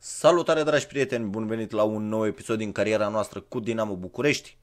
Salutare dragi prieteni, bun venit la un nou episod din cariera noastră cu Dinamo București.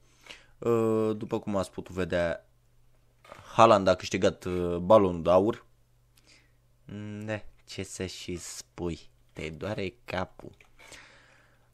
Uh, după cum ați putut vedea, Haaland a câștigat uh, balonul de aur. Ne, ce să și spui, te doare capul.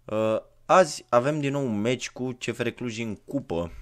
Uh, azi avem din nou un meci cu CFR Cluj în cupă.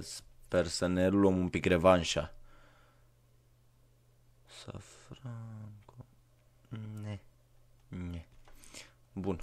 Sper să ne luăm un pic revanșa. Safranco. Ne. Ne. Bun.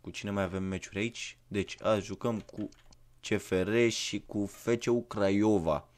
Cu cine mai avem meciuri aici? Deci, azi jucăm cu CFR și cu FCU Craiova.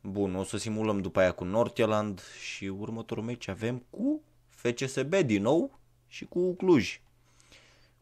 Bun, o să simulăm după aia cu Norteland și următorul meci avem cu FCSB din nou și cu Cluj.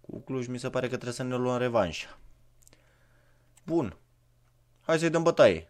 Cu Cluj mi se pare că trebuie să ne luăm revanșa. Bun. Hai să-i dăm bătaie.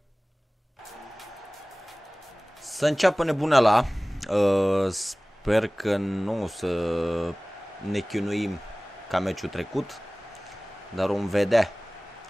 Să înceapă nebuneala. Uh, sper că nu o să ne chinuim ca meciul trecut, dar vom vedea.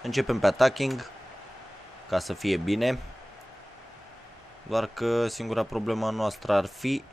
Începem pe attacking, ca să fie bine. Doar că singura problema noastră ar fi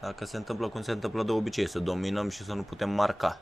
dacă se întâmplă cum se întâmplă de obicei, să dominăm și să nu putem marca.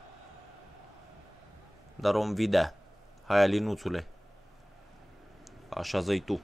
Dar om vedea. Hai, Alinuțule. Așa zăi tu.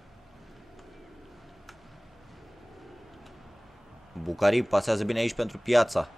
Bucari pasează bine aici pentru piața.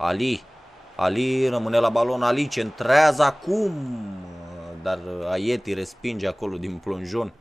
Ali. Ali rămâne la balon. Ali centrează acum. Dar Aieti respinge acolo din plonjon.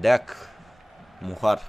Deac. Muhar.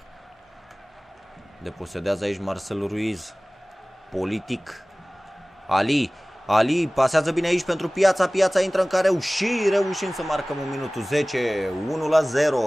Deposedează aici Marcel Ruiz. Politic. Ali. Ali pasează bine aici pentru piața. Piața intră în care și reușim să marcăm un minutul 10. 1 la 0.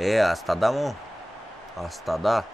E, asta da, mă. Asta da.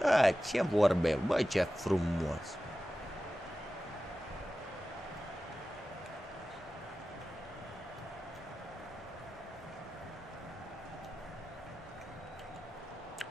Da, ce vorbe, băi, ce frumos.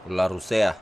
La Rusea.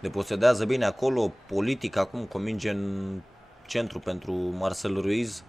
Deposedează bine acolo, politic acum convinge în centru pentru Marcel Ruiz,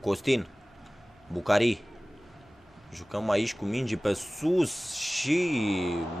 Costin, Bucari. Jucăm aici cu mingi pe sus și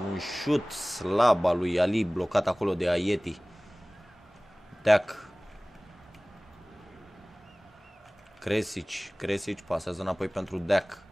un șut slab al lui Ali blocat acolo de Aieti. Deac. Cresic, Cresic pasează înapoi pentru Deac.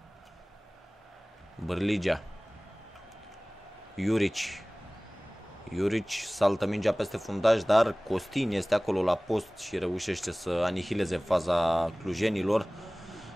Bărligea. Iurici. Iurici saltă mingea peste fundaj, dar Costin este acolo la post și reușește să anihileze faza clujenilor.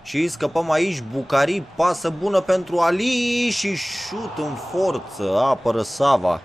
Și scăpăm aici, Bucari, pasă bună pentru Ali și șut în forță, apără Sava.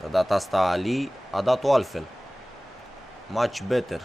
De data asta Ali a dat-o altfel. Much better.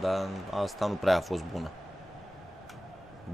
Dar asta nu prea a fost bună.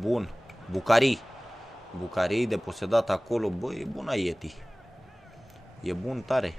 Bun. Bucari. Bucari deposedat acolo. Bă, e bună Yeti. E bun tare.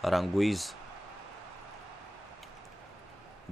Aranguiz.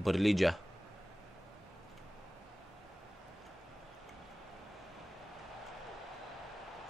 Bărligea.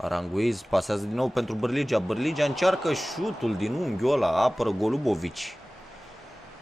Aranguiz pasează din nou pentru Bărligea. Bărligea încearcă șutul din unghiul ăla, apără Golubovici.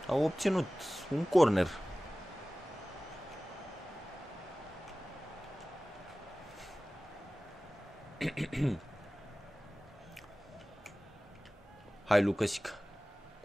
Au obținut un corner. Hai, Lucăsica.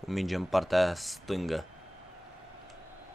Cu minge în partea stângă.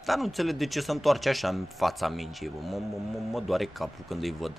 Dar nu înțeleg de ce se întoarce așa în fața mingii. Mă, mă, mă, mă doare capul când îi văd.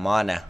Manea.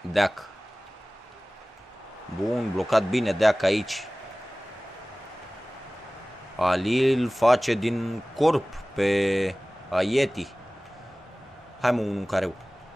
Deac. Bun, blocat bine Deac aici. Ali îl face din corp pe Aieti. Hai mă unul în careu.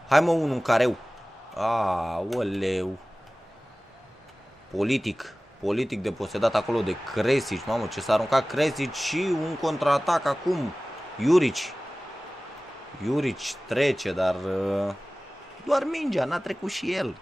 Hai mă unul în careu. Aoleu. Politic. Politic deposedat acolo de Cresici. Mamă, ce s-a aruncat Cresici și un contraatac acum. Iurici. Iurici trece, dar uh, doar mingea, n-a trecut și el.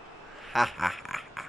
Ha, ha, ha, ha.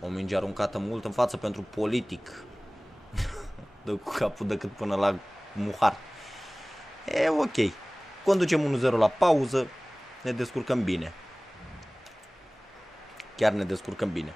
O minge aruncată mult în față pentru politic. Dă cu capul decât până la muhar. E ok. Conducem 1-0 la pauză. Ne descurcăm bine. chiar ne descurcăm bine.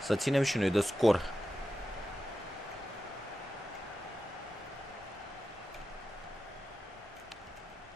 Să ținem și noi de scor.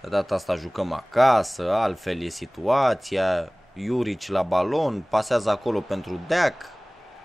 De data asta jucăm acasă, altfel e situația. Iurici la balon, pasează acolo pentru Deac,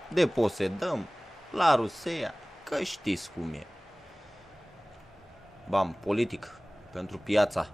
deposedăm la Rusea, că știți cum e. Bam, politic, pentru piața.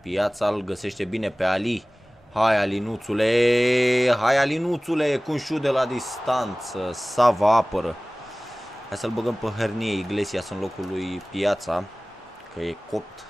Piața îl găsește bine pe Ali. Hai, Alinuțule! Hai, Alinuțule! Cu un șut de la distanță. Sava apără. Hai să-l băgăm pe hernie Iglesias în locul lui Piața. Că e copt.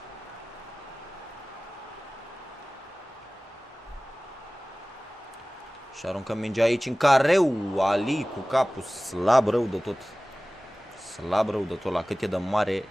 Și aruncăm mingea aici în careu. Ali cu capul slab rău de tot. Slab rău de tot. La cât e de mare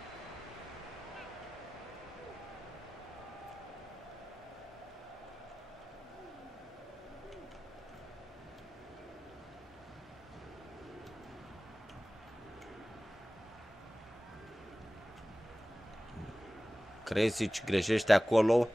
Cresici greșește acolo.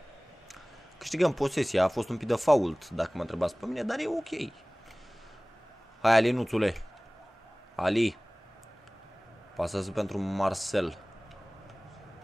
Câștigăm posesia. A fost un pic de fault, dacă mă întrebați pe mine, dar e ok. Hai, Alinuțule. Ali. Pasează pentru Marcel.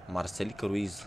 Marcelică Ruiz.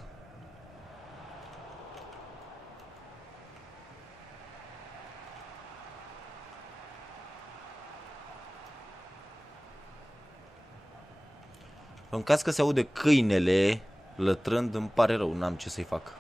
În caz că se aude câinele lătrând, îmi pare rău, n-am ce să-i fac.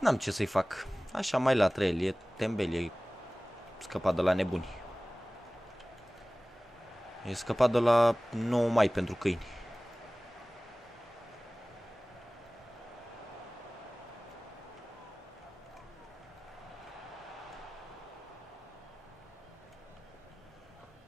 N-am ce să-i fac. Așa mai la el, e tembel, e scăpat de la nebuni. E scăpat de la 9 mai pentru câini.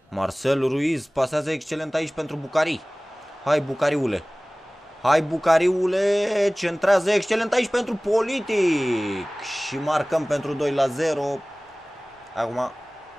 Marcel Ruiz pasează excelent aici pentru Bucari. Hai, Bucariule. Hai, Bucariule, centrează excelent aici pentru Politic. Și marcăm pentru 2 la 0. Acum,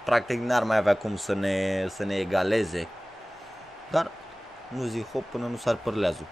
practic, n-ar mai avea cum să ne, să ne egaleze. Dar nu zic hop până nu s-ar părleazul.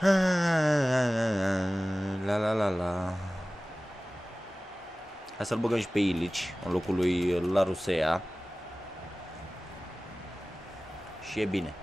La la la la. Hai să-l băgăm și pe Ilici, în locul lui Larusea. Și e bine.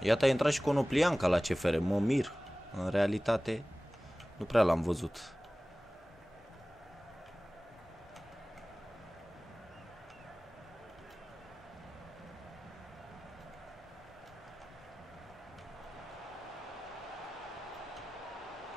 Iată a intrat și Conoplianca la CFR, mă mir. În realitate, nu prea l-am văzut.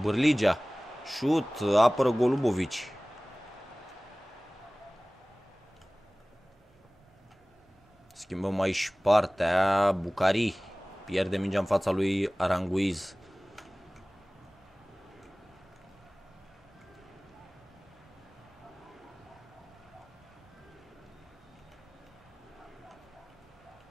Bârligea. Șut, apără Golubovici. Schimbăm aici partea Bucari. Pierde mingea în fața lui Aranguiz.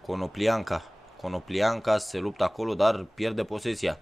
Conoplianca. Conoplianca se luptă acolo, dar pierde posesia.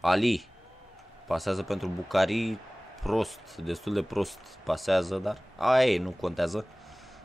Ali. Pasează pentru Bucari. Prost, destul de prost pasează, dar aia nu contează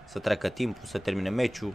să treacă timpul, să termine meciul.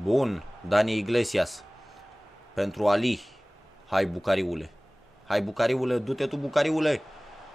Bun, Dani Iglesias. Pentru Ali. Hai, Bucariule. Hai, Bucariule, du-te tu, Bucariule.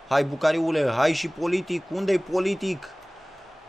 Hai, Bucariule, hai și politic. Unde-i politic?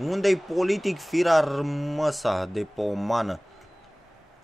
Unde-i politic, firar măsa de pomană?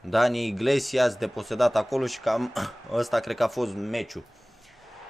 Dani Iglesias deposedat acolo și cam ăsta cred că a fost meciul.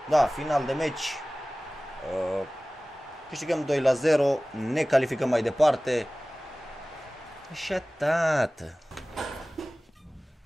Da, final de meci. Uh, câștigăm 2 la 0, ne calificăm mai departe. Așa, tată.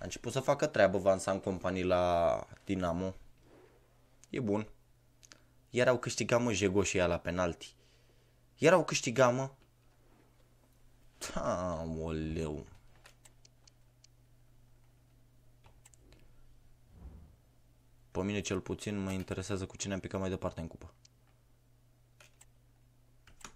A început să facă treabă Vansan companii la Dinamo. E bun. Iar au câștigat mă Jegoșia la penalti. Iar au câștigat mă. Aoleu. Pe mine cel puțin mă interesează cu cine am picat mai departe în cupă.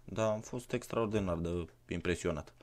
Da, am fost extraordinar de impresionat.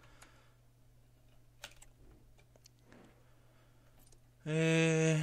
E...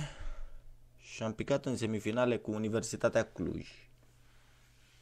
Și am picat în semifinale cu Universitatea Cluj.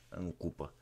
În cupă.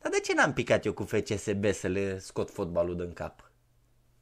Dar de ce n-am picat eu cu FCSB să le scot fotbalul din cap?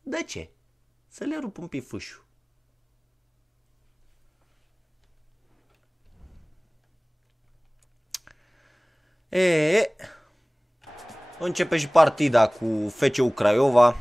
De ce? Să le rup un pic fâșul. E, începe și partida cu FCU Craiova.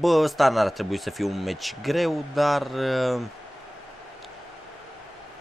Bă, ăsta n-ar trebui să fie un meci greu, dar uh,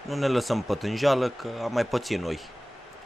nu ne lăsăm pătânjeală că am mai pățit noi.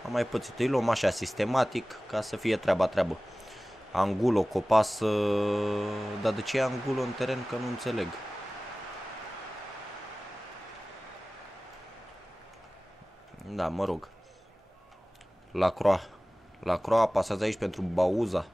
Am mai pățit, îi luăm așa sistematic ca să fie treaba treabă. Angulo, copasă, dar de ce e Angulo în teren că nu înțeleg. Da, mă rog. La croa. La croa pasează aici pentru Bauza.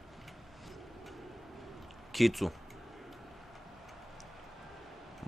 Chițu.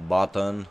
Button.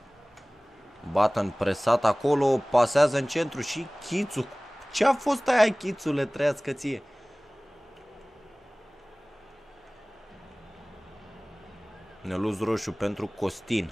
Button presat acolo, pasează în centru și Chițu. Ce a fost aia, Chițule, trăiască ție? Neluz roșu pentru Costin.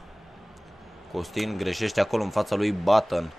Costin greșește acolo în fața lui Button.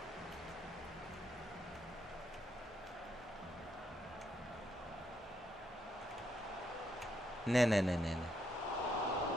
Ne, ne, ne, ne, ne.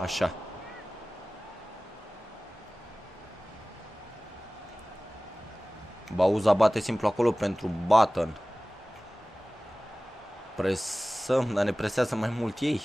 Așa. Bauza bate simplu acolo pentru Button. Presăm, dar ne presează mai mult ei.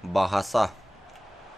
Bahasa.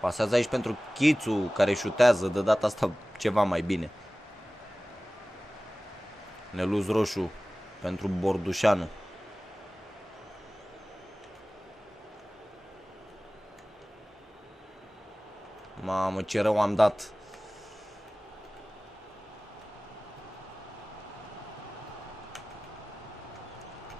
Pasează aici pentru Chițu, care șutează de data asta ceva mai bine. Neluz roșu pentru Bordușanu. Mamă, ce rău am dat.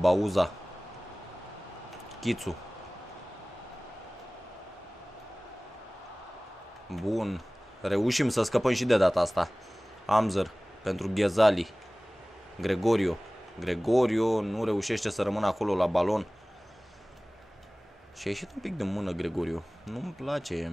Bauza. Chițu. Bun. Reușim să scăpăm și de data asta. Amzer pentru Ghezali. Gregorio. Gregorio nu reușește să rămână acolo la balon. Și a ieșit un pic de mână Gregorio. Nu-mi place.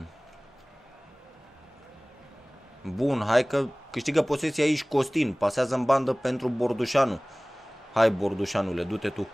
Bun, hai că câștigă posesia aici Costin. Pasează în bandă pentru Bordușanu. Hai, Bordușanule, du-te tu.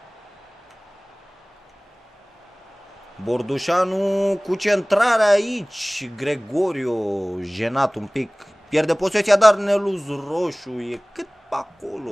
Bordușanu cu centrarea aici. Gregorio, jenat un pic. Pierde posesia, dar Neluz Roșu e cât pe acolo.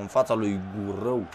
În fața lui Gurău.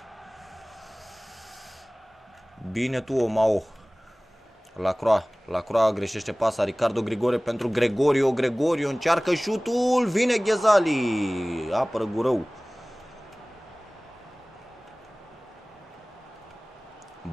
Bine tu, Omao. La croa, la croa greșește pasa Ricardo Grigore pentru Gregorio. Gregorio încearcă șutul, vine Ghezali. Apără Gurău.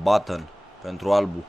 Button pentru Albu.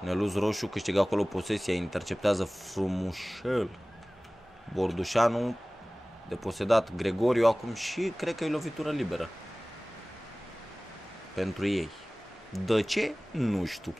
Neluz Roșu câștigă acolo posesia, interceptează frumușel. Bordușanu deposedat Gregoriu acum și cred că e lovitură liberă. Pentru ei. De ce? Nu știu.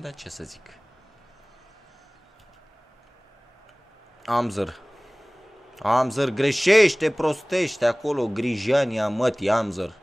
Da, ce să zic. Amzer. Amzer greșește, prostește acolo, Grijania, mătii, Amzer.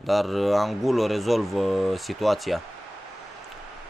Dar uh, Angulo rezolvă situația.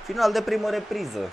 Final de primă repriză.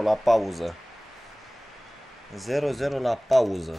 0-0 la pauză. 0-0 la pauză.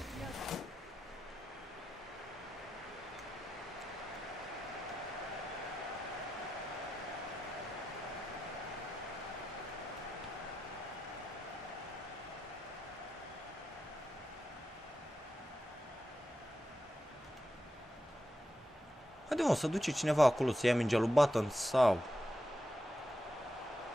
Haide mă, să duce cineva acolo să ia mingea lui Button sau...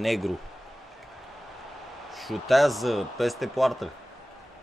Negru. Șutează peste poartă.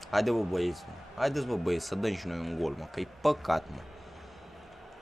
Haide bă băieți, mă. Haideți bă băieți să dăm și noi un gol, mă, că e păcat, mă.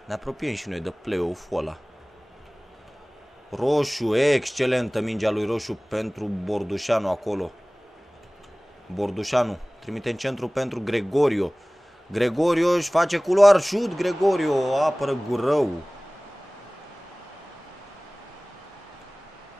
Ne apropiem și noi de play-off-ul ăla. Roșu, excelentă mingea lui Roșu pentru Bordușanu acolo. Bordușanu trimite în centru pentru Gregorio. Gregorio își face culoar șut, Gregorio apără gurău.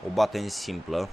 O bate în simplă.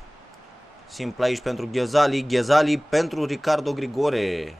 Simplă aici pentru Ghezali, Ghezali pentru Ricardo Grigore.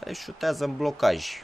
Care șutează în blocaj.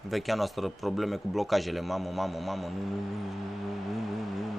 Vechea noastră probleme cu blocajele. Mamă, mamă, mamă, nu, nu, nu, nu, nu, nu, nu,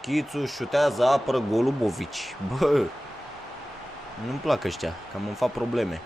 Chițu șutează, apără Golubovici. Bă, nu-mi plac ăștia, cam îmi fac probleme.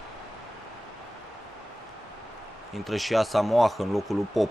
Intră și Asamoah în locul lui Pop.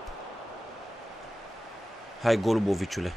Hai, Goluboviciule.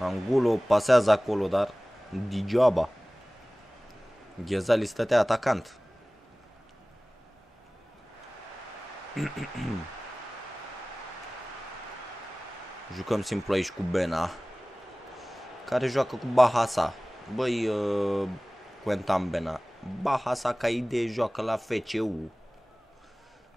Angulo pasează acolo, dar degeaba. Ghezali stătea atacant. Jucăm simplu aici cu Bena. Care joacă cu Bahasa. Băi, uh, Quentin Bena. Bahasa ca idee joacă la FCU.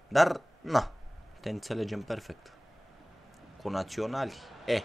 Dar, na, te înțelegem perfect. Cu naționali, e. Eh.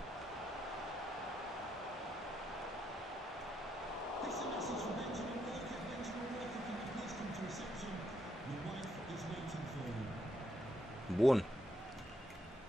Bun.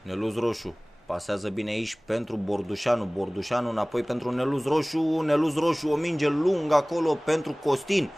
Neluz roșu. Pasează bine aici pentru Bordușanu. Bordușanu înapoi pentru Neluz roșu. Neluz roșu, o minge lungă acolo pentru Costin.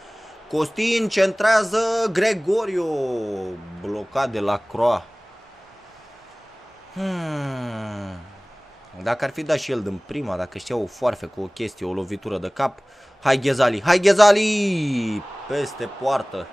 Costin centrează Gregorio. Blocat de la Croa. Hmm. Dacă ar fi dat și el din prima, dacă știa o foarfe cu o chestie, o lovitură de cap. Hai Ghezali, hai Ghezali! Peste poartă.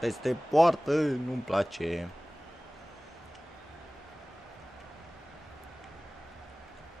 Peste poartă, nu-mi place.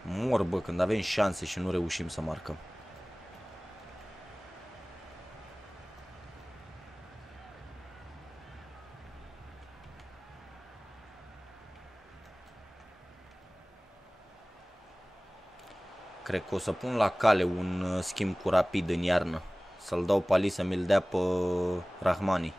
Mor, bă, când avem șanse și nu reușim să marcăm. Cred că o să pun la cale un uh, schimb cu rapid în iarnă. Să-l dau pali să mi-l dea pe Rahmani.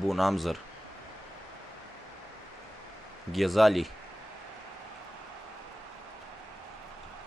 Bun, Amzer. Ghezali.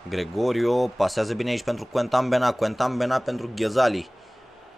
Gregorio pasează bine aici pentru Quentin Bena. Quentin Bena pentru Ghezali.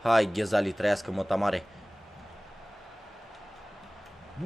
Hai, Ghezali, trăiască măta mare.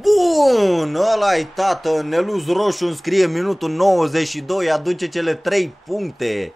Bun, ăla-i tată, Neluz Roșu înscrie minutul 92, aduce cele 3 puncte.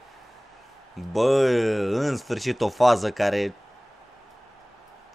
Bă, în sfârșit o fază care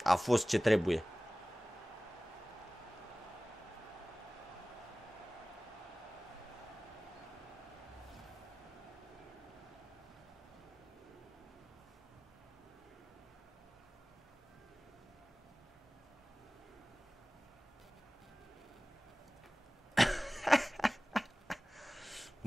a fost ce trebuie.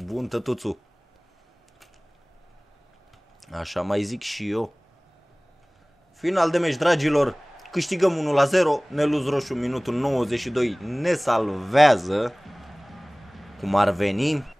Bun, tătuțu. Așa mai zic și eu. Final de meci, dragilor. Câștigăm 1 la 0. Neluz Roșu, minutul 92, ne salvează. Cum ar veni.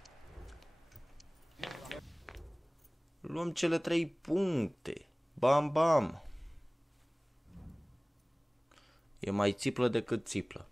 Luăm cele 3 puncte. Bam, bam. E mai țiplă decât țiplă.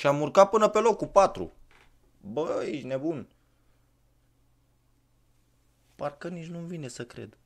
Și am urcat până pe locul 4. Bă, ești nebun. Parcă nici nu-mi vine să cred.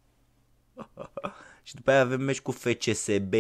și după aia avem meci cu FCSB.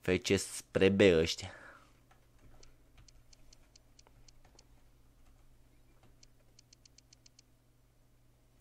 FC spre B ăștia.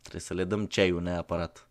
Trebuie să le dăm ceaiul neapărat.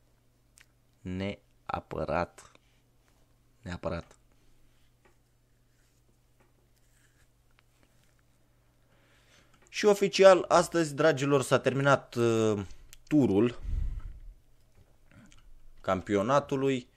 Neapărat. Neapărat. Și oficial, astăzi, dragilor, s-a terminat uh, turul campionatului.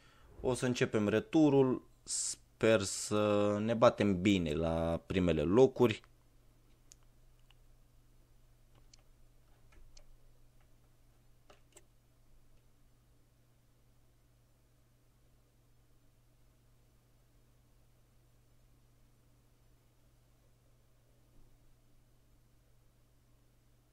O să începem returul. Sper să ne batem bine la primele locuri.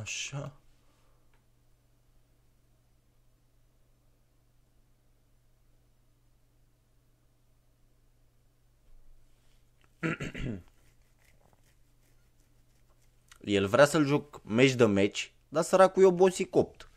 Așa. El vrea să-l joc meci de meci, dar săracul e obosit copt.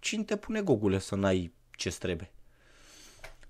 Cine te pune gogule să n-ai ce trebuie?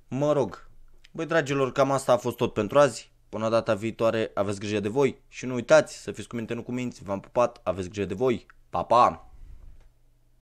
Mă rog. Băi, dragilor, cam asta a fost tot pentru azi. Până data viitoare, aveți grijă de voi și nu uitați să fiți cu minte, nu cu minți. V-am pupat, aveți grijă de voi. Pa, pa!